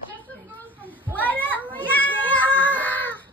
What up, y'all?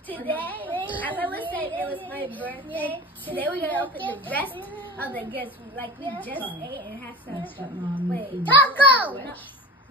Today, as I was saying, it was my birthday. Today we're gonna open the rest of the gifts. Like we just ate and had some. Wait, taco. No.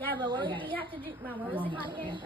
Yeah, but what do you have to do? Mom, what was it called again?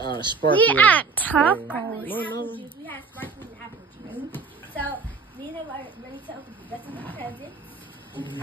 Uh, sparkling. We at Sparkling tacos. apple juice. We had sparkling apple juice. So these are my ready to open the rest of the presents.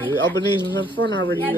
You open these ones up front already. Yeah,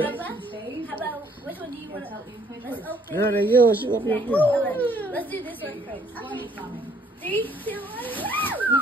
which one do you want to open? Let's open. yeah they yours. You open Okay, yours. Let's do this one first. Three, two, one. Thank you.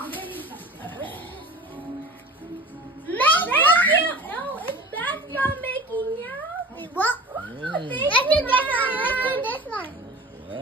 No, it's basketball making y'all. What? Mm. Let's do this one. Let's do this one.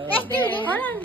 Let's do this. Hold on.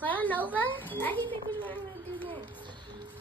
Hold on, Nova. I can pick which one I'm gonna do next.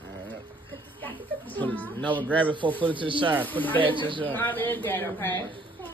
Alright. Put this back in the Put it, Nova, grab it for put it to the side. Put the back to the side. Mommy and dad, okay?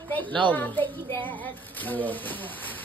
Thank you, No. Mom. Thank you, Dad. You're welcome.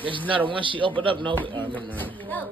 There's another one she opened up, Nova. Oh, never mind. No.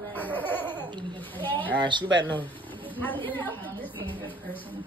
Okay. Alright, scoot back, Nova. I'm gonna open this one.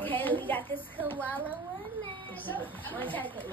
Okay, we got this koala one now. One second.